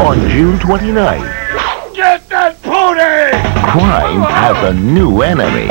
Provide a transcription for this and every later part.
on June 29th. Get that pony! Crime has a new enemy.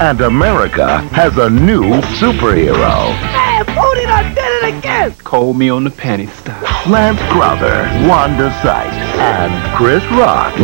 And America has a new superhero. Hey, Pony done did it again! Call me on the panty style. Lance Crawford, Wanda Sykes, and Chris Rock.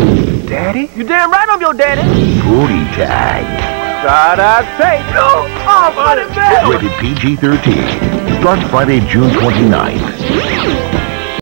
Daddy? You damn right I'm your daddy. Pootie Tang. God, I say, you Oh, funny man. Rated PG-13. Starts Friday, June 29th.